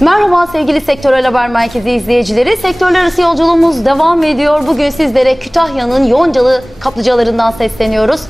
Merhaba sevgili Sektörel Haber Merkezi izleyicileri. Sektörler arası yolculuğumuz devam ediyor. Bugün sizlere Kütahya'nın Yoncalı kaplıcalarından sesleniyoruz.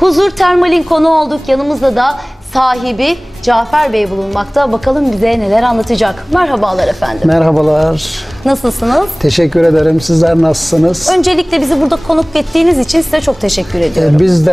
Huzur Termal'in konu olduk. Yanımızda da sahibi Cafer Bey bulunmakta. Bakalım bize neler anlatacak. Merhabalar efendim. Merhabalar. Nasılsınız? Teşekkür ederim. Sizler nasılsınız? Öncelikle bizi burada konuk ettiğiniz için size çok teşekkür ediyorum. Ee, Biz de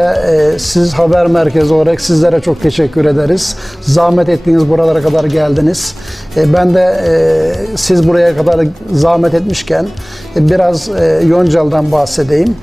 e, siz haber merkezi olarak sizlere çok teşekkür ederiz. Zahmet ettiğiniz buralara kadar geldiniz. E, Ben de e, siz buraya kadar zahmet etmişken e, biraz e, Yoncalı'dan bahsedeyim.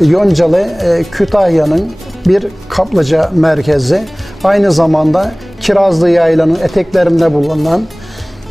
Yoncalı e, Kütahya'nın bir kaplıca merkezi. Aynı zamanda Kirazlı Yaylanın eteklerinde bulunan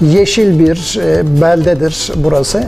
yeşil bir e, beldedir burası.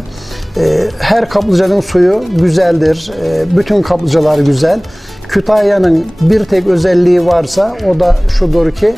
E, her kaplıcanın suyu güzeldir. E, bütün kaplıcalar güzel. Kütahya'nın bir tek özelliği varsa o da şudur ki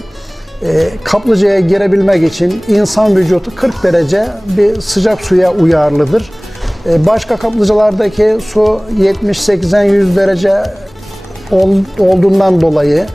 kaplıcaya girebilmek için insan vücudu 40 derece bir sıcak suya uyarlıdır. Başka kaplıcalardaki su 70-80-100 derece ol- olduğundan dolayı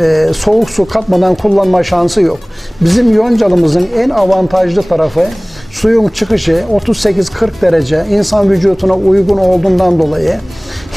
e, soğuk su katmadan kullanma şansı yok. Bizim Yoncalımızın en avantajlı tarafı suyun çıkışı 38-40 derece insan vücuduna uygun olduğundan dolayı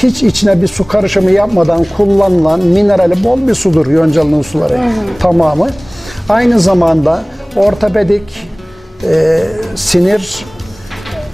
hiç içine bir su karışımı yapmadan kullanılan minerali bol bir sudur Yoncalı'nın suları tamamı. Aynı zamanda ortopedik e, sinir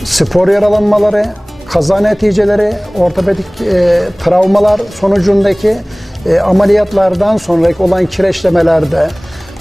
spor yaralanmaları, kaza neticeleri, ortopedik e, travmalar sonucundaki e, ameliyatlardan sonraki olan kireçlemelerde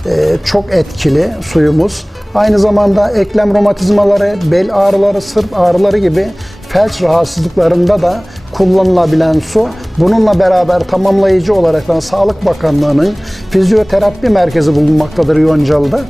e, çok etkili suyumuz. Aynı zamanda eklem romatizmaları, bel ağrıları, sırt ağrıları gibi felç rahatsızlıklarında da kullanılabilen su. Bununla beraber tamamlayıcı olarak Sağlık Bakanlığı'nın fizyoterapi merkezi bulunmaktadır Yoncalı'da.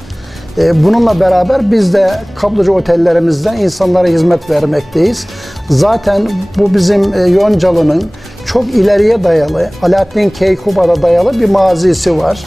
E, Bununla beraber biz de kaplıca otellerimizde insanlara hizmet vermekteyiz. Zaten bu bizim e, Yoncalı'nın çok ileriye dayalı, Alaaddin Keykubat'a dayalı bir mazisi var.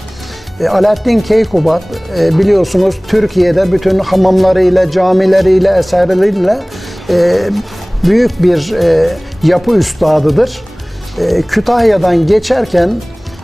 E, Alaaddin Keykubat biliyorsunuz Türkiye'de bütün hamamlarıyla, camileriyle, eserleriyle büyük bir yapı üstadıdır. Kütahya'dan geçerken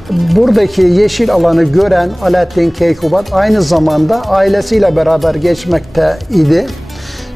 buradaki yeşil alanı gören Alaaddin Keykubat aynı zamanda ailesiyle beraber geçmekte idi.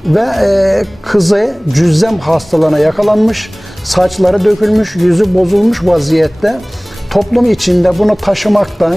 Ve e, kızı cüzzem hastalığına yakalanmış, saçları dökülmüş, yüzü bozulmuş vaziyette toplum içinde bunu taşımaktan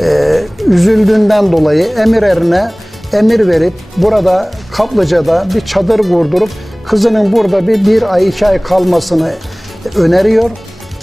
e, üzüldüğünden dolayı emir erine emir verip burada Kaplıca'da bir çadır kurdurup kızının burada bir, bir ay iki ay kalmasını öneriyor.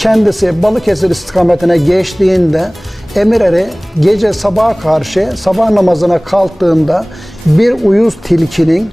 Kendisi Balıkesir istikametine geçtiğinde Emireri gece sabaha karşı sabah namazına kalktığında bir uyuz tilkinin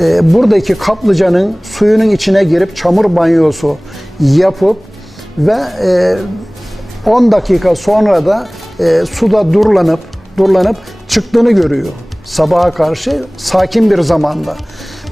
e, buradaki kaplıcanın suyunun içine girip çamur banyosu yapıp ve e, 10 dakika sonra da e, suda durlanıp durlanıp çıktığını görüyor sabaha karşı sakin bir zamanda.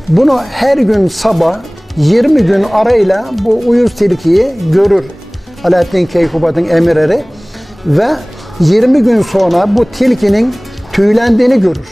Bunu her gün sabah 20 gün arayla bu uyuz tilkiyi görür Alaaddin Keykubat'ın emirleri ve 20 gün sonra bu tilkinin tüylendiğini görür.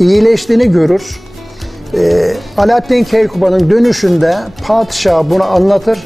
İyileştiğini görür. Ee, Alaaddin Keykubat'ın dönüşünde padişah bunu anlatır.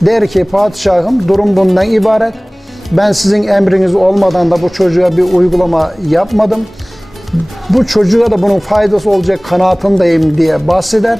Der ki padişahım durum bundan ibaret. Ben sizin emriniz olmadan da bu çocuğa bir uygulama yapmadım bu çocuğa da bunun faydası olacak kanaatindeyim diye bahseder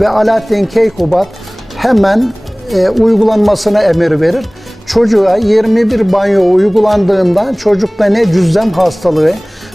ve Alaaddin Keykubat hemen e, uygulanmasına emir verir. Çocuğa 21 banyo uygulandığında çocukta ne cüzzem hastalığı,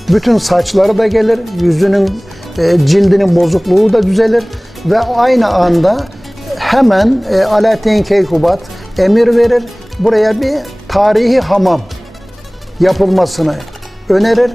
bütün saçları da gelir, yüzünün e, cildinin bozukluğu da düzelir ve aynı anda hemen e, Alaaddin Keykubat emir verir. Buraya bir tarihi hamam yapılmasını önerir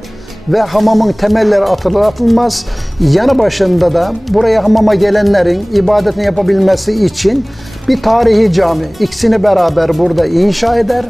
ve hamamın temelleri atılmaz. Yanı başında da buraya hamama gelenlerin ibadetini yapabilmesi için bir tarihi cami ikisini beraber burada inşa eder.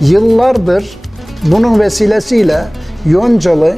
Yıllardır bunun vesilesiyle Yoncalı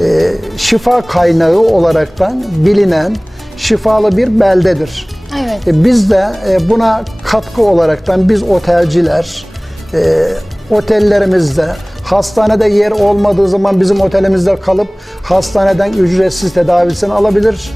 e, şifa kaynağı olaraktan bilinen şifalı bir beldedir. Evet. E, biz de e, buna katkı olaraktan biz otelciler e, otellerimizde hastanede yer olmadığı zaman bizim otelimizde kalıp hastaneden ücretsiz tedavisini alabilir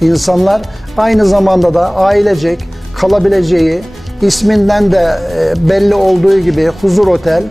insanlar. Aynı zamanda da ailecek kalabileceği isminden de e, belli olduğu gibi huzur otel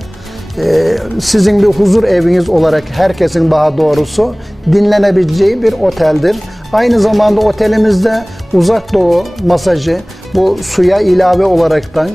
e, sizin bir huzur eviniz olarak herkesin daha doğrusu dinlenebileceği bir oteldir. Aynı zamanda otelimizde uzak doğu masajı bu suya ilave olaraktan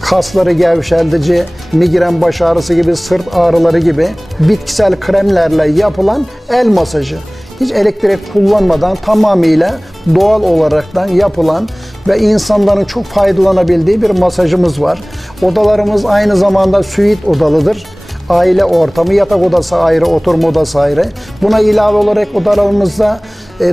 kasları gevşeltici, migren baş ağrısı gibi, sırt ağrıları gibi bitkisel kremlerle yapılan el masajı. Hiç elektrik kullanmadan tamamıyla doğal olaraktan yapılan ve insanların çok faydalanabildiği bir masajımız var. Odalarımız aynı zamanda suite odalıdır. Aile ortamı, yatak odası ayrı, oturma odası ayrı. Buna ilave olarak odalarımızda e,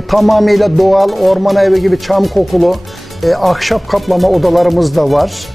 tamamıyla doğal, orman evi gibi çam kokulu, e, ahşap kaplama odalarımız da var.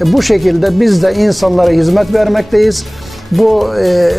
E, bu şekilde biz de insanlara hizmet vermekteyiz. Bu e,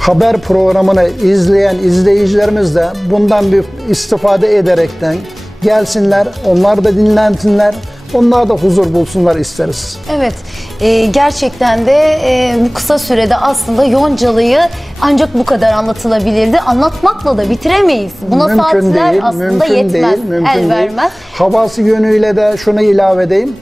haber programını izleyen izleyicilerimiz de bundan bir istifade ederekten gelsinler, onlar da dinlensinler, onlar da huzur bulsunlar isteriz. Evet, e, gerçekten de e, bu kısa sürede aslında Yoncalı'yı ancak bu kadar anlatılabilirdi. Anlatmakla da bitiremeyiz. Buna saatler aslında yetmez, el vermez. Havası yönüyle de şunu ilave edeyim.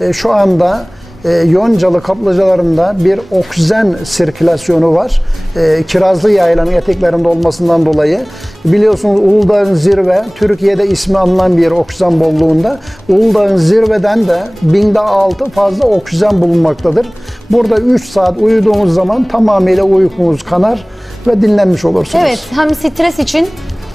E, şu anda e, Yoncalı kaplıcalarında bir oksijen sirkülasyonu var. E, Kirazlı Yaylanın eteklerinde olmasından dolayı. Biliyorsunuz Uludağ'ın zirve, Türkiye'de ismi anılan bir oksijen bolluğunda. Uludağ'ın zirveden de binde altı fazla oksijen bulunmaktadır. Burada 3 saat uyuduğunuz zaman tamamıyla uykunuz kanar ve dinlenmiş olursunuz. Evet, hem stres için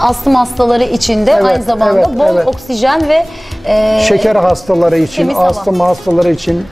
astım hastaları için de Evet, aynı zamanda evet, bol evet. oksijen ve e, şeker hastaları için, temiz hava. astım hastaları için,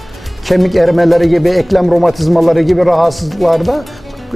kemik erimeleri gibi, eklem romatizmaları gibi rahatsızlıklarda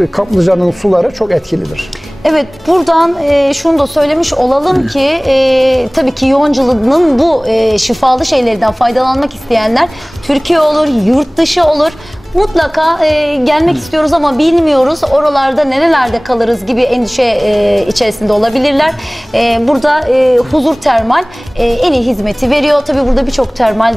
e, kaplıcanın suları çok etkilidir. Evet buradan e, şunu da söylemiş olalım ki e, tabii ki Yoncalı'nın bu e, şifalı şeylerden faydalanmak isteyenler Türkiye olur, yurt dışı olur. Mutlaka e, gelmek istiyoruz ama bilmiyoruz oralarda nerelerde kalırız gibi endişe e, içerisinde olabilirler. E, burada e, Huzur Termal e, en iyi hizmeti veriyor. Tabii burada birçok termal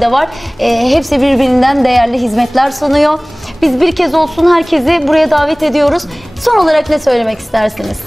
de var. E, hepsi birbirinden değerli hizmetler sunuyor. Biz bir kez olsun herkesi buraya davet ediyoruz. Son olarak ne söylemek istersiniz?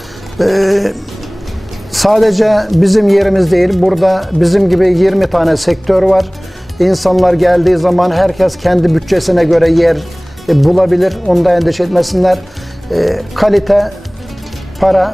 Sadece bizim yerimiz değil, burada bizim gibi 20 tane sektör var. İnsanlar geldiği zaman herkes kendi bütçesine göre yer bulabilir. Onda endişe etmesinler. E, kalite, para.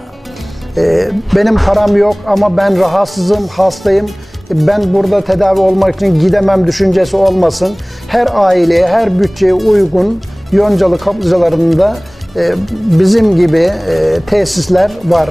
E, benim param yok ama ben rahatsızım, hastayım. E, Ben burada tedavi olmak için gidemem düşüncesi olmasın. Her aileye, her bütçeye uygun Yoncalı kaplıcalarında e, bizim gibi e, tesisler var.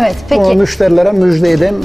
Evet peki. müşterilere müjde edeyim.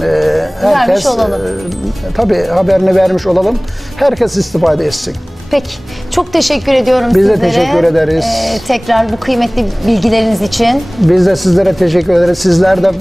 Herkes, olalım. e, tabii haberini vermiş olalım. Herkes istifade etsin. Peki. Çok teşekkür ediyorum Biz de sizlere. teşekkür ederiz. Ee, tekrar bu kıymetli bilgileriniz için. Biz de sizlere teşekkür ederiz. Sizler de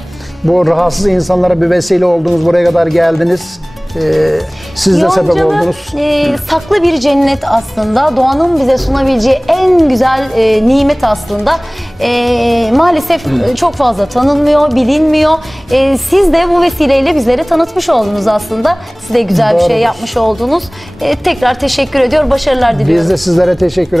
bu rahatsız insanlara bir vesile oldunuz. Buraya kadar geldiniz. Ee, siz de sebep oldunuz. e, saklı bir cennet aslında. Doğanın bize sunabileceği en güzel e, nimet aslında. E, maalesef e, çok fazla tanınmıyor, bilinmiyor. E, siz de bu vesileyle bizlere tanıtmış oldunuz aslında. Siz de güzel bir şey Doğrudur. yapmış oldunuz. E, tekrar teşekkür ediyor, başarılar diliyorum. Biz de sizlere teşekkür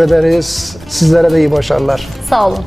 ederiz. Sizlere de iyi başarılar. Sağ olun.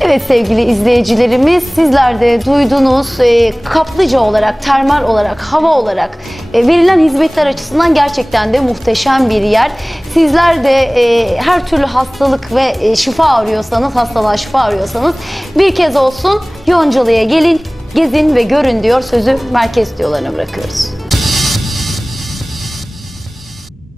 Evet sevgili izleyicilerimiz sizler de duydunuz e, kaplıca olarak, termal olarak, hava olarak e, verilen hizmetler açısından gerçekten de muhteşem bir yer. Sizler de e, her türlü hastalık ve e, şifa arıyorsanız, hastalığa şifa arıyorsanız bir kez olsun Yoncalı'ya gelin, gezin ve görün diyor sözü merkez diyorlarına bırakıyoruz.